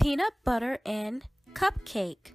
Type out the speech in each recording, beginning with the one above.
Peanut Butter and Cupcake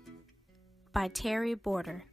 by Terry Border.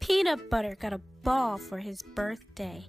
Peanut Butter got a ball for his birthday.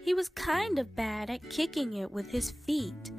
He was kind of bad at kicking it with his feet,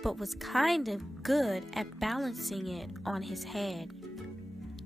but was kind of good at balancing it on his head.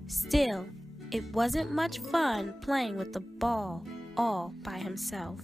Still, it wasn't much fun playing with the ball all by himself.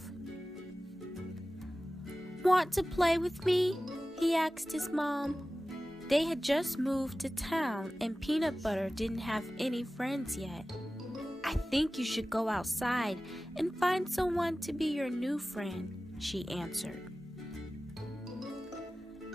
Want to play with me? He asked his mom. They had just moved to town and Peanut Butter didn't have any friends yet. I think you should go outside and find someone to be your new friend, she answered.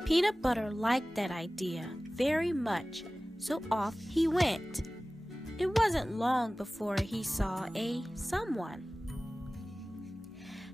Peanut Butter liked that idea very much, so off he went. It wasn't long before he saw a someone.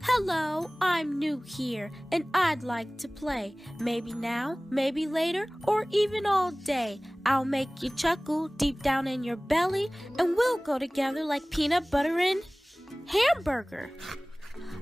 Hello, I'm new here and I'd like to play. Maybe now, maybe later, or even all day. I'll make you chuckle deep down in your belly and we'll go together like peanut butter and hamburger.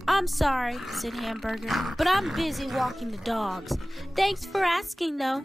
I'm sorry, said Hamburger, but I'm busy walking the dogs. Thanks for asking, though.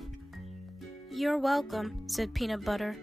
You're welcome, said Peanut Butter.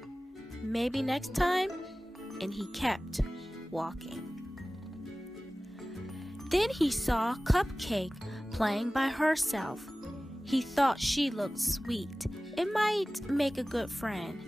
Maybe next time? And he kept walking. Then he saw Cupcake playing by herself. He thought she looked sweet. It might make a good friend.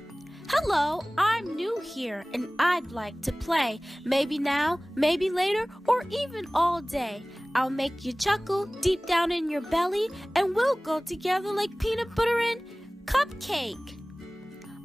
Hello, I'm new here and I'd like to play. Maybe now, maybe later, or even all day. I'll make you chuckle deep down in your belly and we'll go together like peanut butter and cupcake.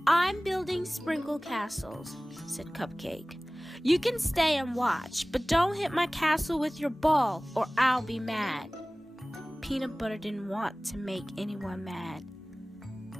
I'm building sprinkle castles, said Cupcake. You can stay and watch, but don't hit my castle with your ball or I'll be mad. Peanut Butter didn't want to make anyone mad.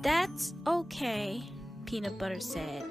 That's okay, Peanut Butter said,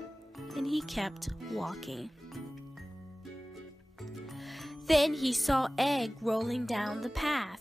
and he kept walking. Then he saw Egg rolling down the path.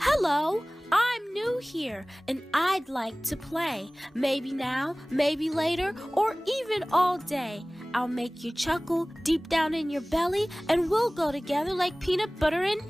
Hello, I'm new here and I'd like to play. Maybe now, maybe later, or even all day. I'll make you chuckle deep down in your belly and we'll go together like peanut butter and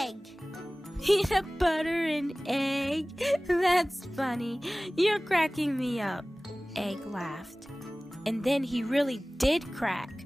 egg. Peanut butter and egg? That's funny. You're cracking me up. Egg laughed. And then he really did crack.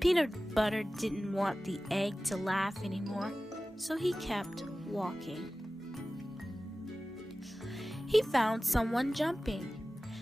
Peanut butter didn't want the egg to laugh anymore, so he kept walking. He found someone jumping.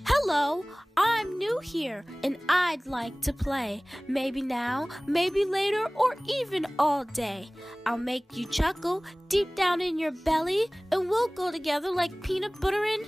Hello, I'm new here and I'd like to play. Maybe now, maybe later, or even all day. I'll make you chuckle deep down in your belly and we'll go together like peanut butter and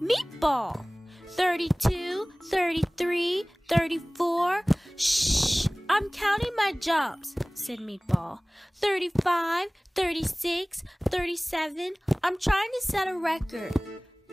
meatball. 32, 33, 34. Shh, I'm counting my jumps, said Meatball. 35, 36, 37. I'm trying to set a record.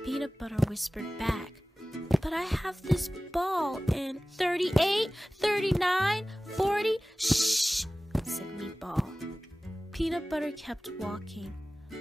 Peanut Butter whispered back. But I have this ball in 38, 39, 40. Shh, said Meatball. Peanut Butter kept walking.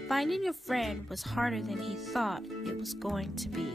Finding a friend was harder than he thought it was going to be.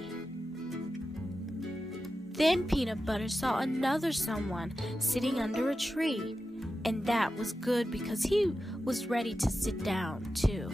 Then Peanut Butter saw another someone sitting under a tree, and that was good because he was ready to sit down too.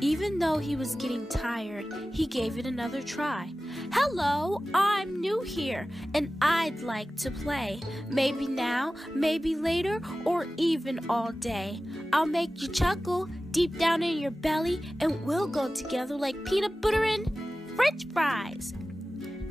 Even though he was getting tired, he gave it another try. Hello, I'm new here and I'd like to play. Maybe now, maybe later, or even all day. I'll make you chuckle deep down in your belly and we'll go together like peanut butter and french fries.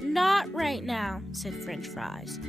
Not right now, said French fries.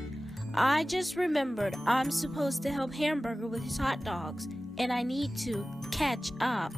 I just remembered I'm supposed to help Hamburger with his hot dogs, and I need to catch up.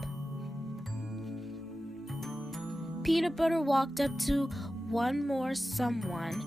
Peanut Butter walked up to one more someone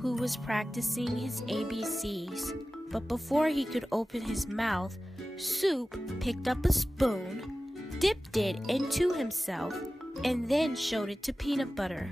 who was practicing his ABCs. But before he could open his mouth, Soup picked up a spoon, dipped it into himself, and then showed it to Peanut Butter.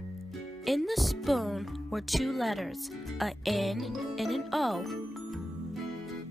In the spoon were two letters, a N and an O.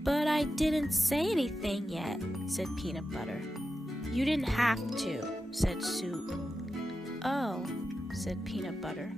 But I didn't say anything yet, said Peanut Butter. You didn't have to, said Soup. Oh, said Peanut Butter.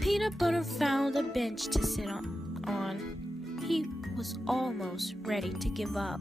Peanut Butter found a bench to sit on. He was almost ready to give up.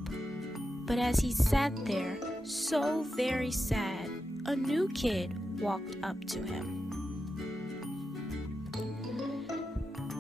But as he sat there, so very sad, a new kid walked up to him.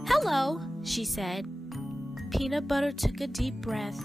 Hello, she said. Peanut Butter took a deep breath.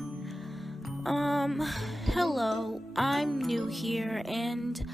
Um, hello, I'm new here and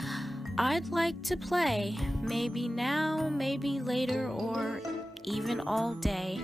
I'd like to play. Maybe now, maybe later, or even all day.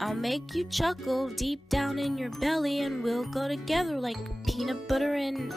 I'll make you chuckle deep down in your belly and we'll go together like peanut butter and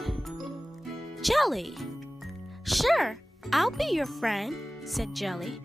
jelly. Sure, I'll be your friend, said Jelly.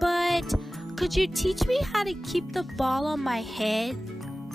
But could you teach me how to keep the ball on my head?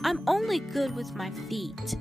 I'm only good with my feet.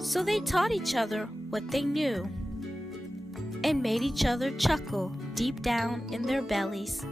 So they taught each other what they knew and made each other chuckle deep down in their bellies.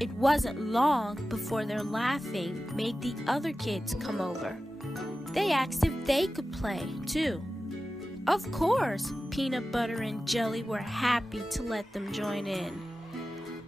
It wasn't long before their laughing made the other kids come over. They asked if they could play, too. Of course, Peanut Butter and Jelly were happy to let them join in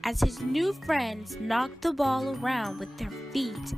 as his new friends knocked the ball around with their feet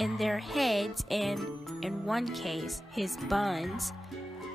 and their heads and, in one case, his buns.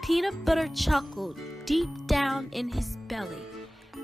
Peanut Butter chuckled deep down in his belly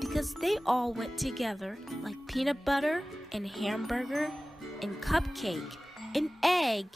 because they all went together like peanut butter and hamburger and cupcake and egg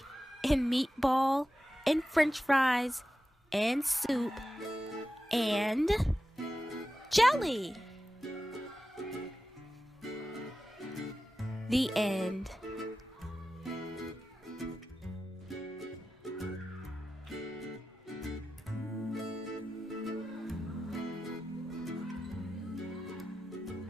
and meatball and french fries and soup and jelly. The end.